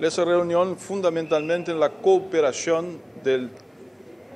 Esa reunión fundamentalmente en la cooperación del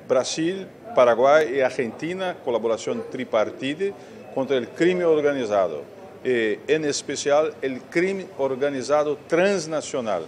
Brasil, Paraguay y Argentina, colaboración tripartite contra el crimen organizado, y en especial el crimen organizado transnacional,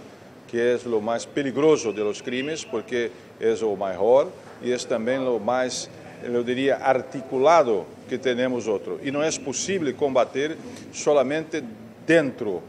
que es lo más peligroso de los crímenes porque es lo mejor y es también lo más, yo diría, articulado que tenemos otro. Y no es posible combater solamente dentro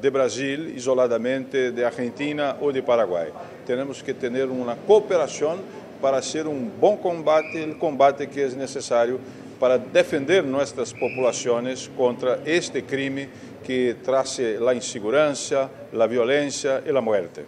de Brasil, isoladamente de Argentina ou de Paraguai. Temos que ter uma cooperação para ser um bom combate, o combate que é necessário para defender nossas populações contra este crime que traz a insegurança, a violência e a morte.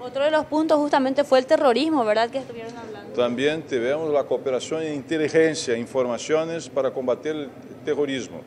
Otro de los puntos justamente fue el terrorismo, ¿verdad? Que estuvieron hablando. También tivemos la cooperación en inteligencia, informaciones para combater el terrorismo.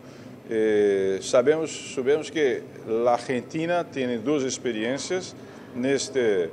Eh, sabemos, sabemos que a Argentina tem duas experiências neste,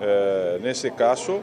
eh, neste caso.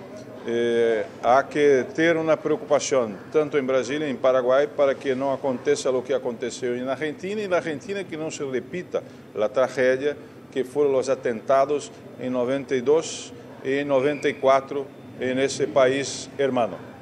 Eh, há que ter uma preocupação tanto em Brasília e em Paraguai para que não aconteça o que aconteceu na Argentina e na Argentina que não se repita a tragédia que foram os atentados em 92 e em 94 nesse país hermano.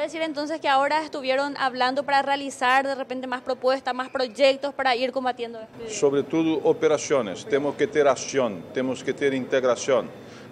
¿Puede decir entonces que ahora estuvieron hablando para realizar de repente más propuestas, más proyectos para ir combatiendo este? Sobre todo operaciones, tenemos que tener acción, tenemos que tener integración.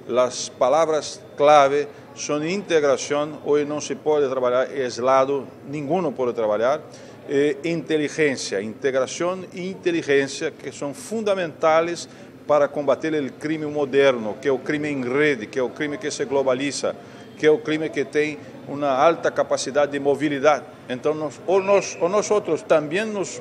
Las palabras clave son integración, hoy no se puede trabajar aislado, ninguno puede trabajar, e inteligencia, integración e inteligencia que son fundamentales para combater o crime moderno, que é o crime em rede, que é o crime que se globaliza, que é o crime que tem uma alta capacidade de mobilidade. Então, nós, ou, nós, ou nós outros também nos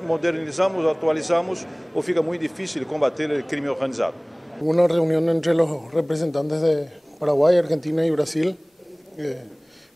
modernizamos, atualizamos, ou fica muito difícil combater o crime organizado. Uma reunião entre os representantes de Paraguai, Argentina e Brasil, eh,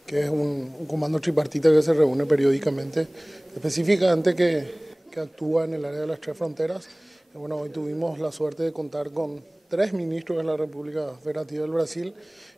que é um, um, comando tripartita que se reúne periódicamente, específicamente que, que actúa en el área de las tres fronteras. Y bueno, hoy tuvimos la suerte de contar con tres ministros de la República Federativa del Brasil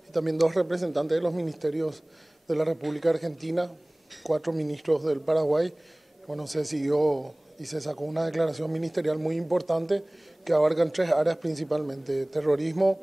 y también dos representantes de los ministerios de la República Argentina, cuatro ministros del Paraguay. Bueno, se siguió y se sacó una declaración ministerial muy importante que abarcan tres áreas principalmente, terrorismo,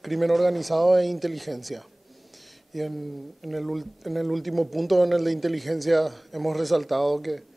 crimen organizado e inteligencia. Y en, en, el, en el último punto, en el de inteligencia, hemos resaltado que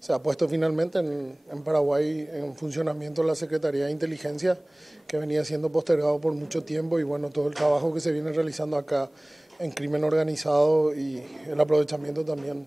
se ha puesto finalmente en, en, Paraguay en funcionamiento la Secretaría de Inteligencia, que venía siendo postergado por mucho tiempo y bueno, todo el trabajo que se viene realizando acá en crimen organizado y el aprovechamiento también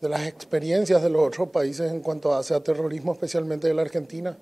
de las experiencias de los otros países en cuanto a, a terrorismo, especialmente de la Argentina,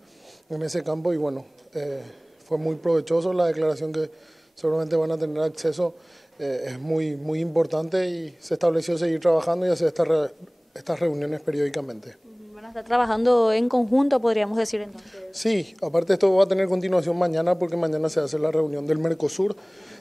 en ese campo. Y bueno, eh, fue muy provechoso la declaración que seguramente van a tener acceso. Eh, es muy, muy importante y se estableció seguir trabajando y hacer esta re, estas reuniones periódicamente. ¿Van a estar trabajando en conjunto, podríamos decir entonces? Sí, aparte esto va a tener continuación mañana porque mañana se hace la reunión del Mercosur,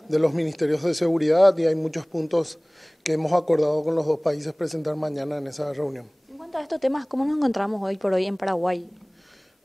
de los ministerios de seguridad y hay muchos puntos que hemos acordado con los dos países presentar mañana en esa reunión. En cuanto a estos temas, ¿cómo nos encontramos hoy por hoy en Paraguay?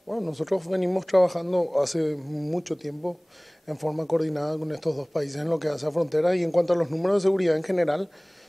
Bueno, nosotros venimos trabajando hace mucho tiempo en forma coordinada con estos dos países en lo que hace a frontera y en cuanto a los números de seguridad en general,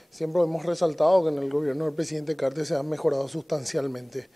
siempre hemos resaltado que en el gobierno del presidente Cartes se han mejorado sustancialmente.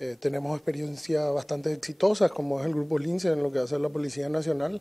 Eh, tenemos experiencias bastante exitosas, como es el Grupo Lince en lo que hace la Policía Nacional,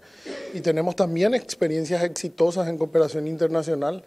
y tenemos también experiencias exitosas en cooperación internacional.